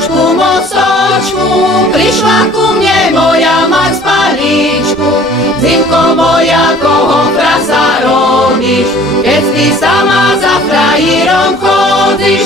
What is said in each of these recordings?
mamáčku, mostočku, prišla ku mne moja mať z palíčku. Zimko moja, koho prasa robíš, keď ty sama za frajírom chodíš.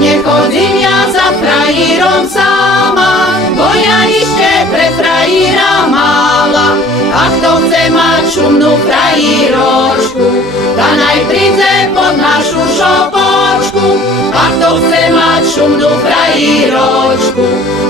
Nechodím ja za frajírom sama, bo ja ešte pre frajíra mala. A kto chce mať šumnú frajíra, siroćku,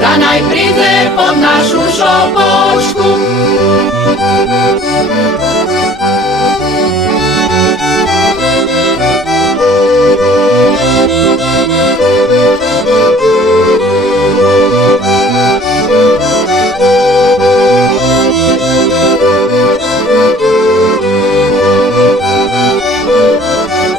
da najprize pod našu šopočku.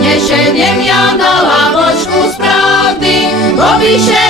Nie ziemię miana.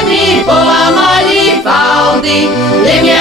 Mi polamali faldy.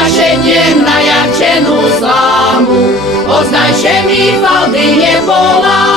Šednem na jarčenú slámu, oznajše mi faldy nepolámu.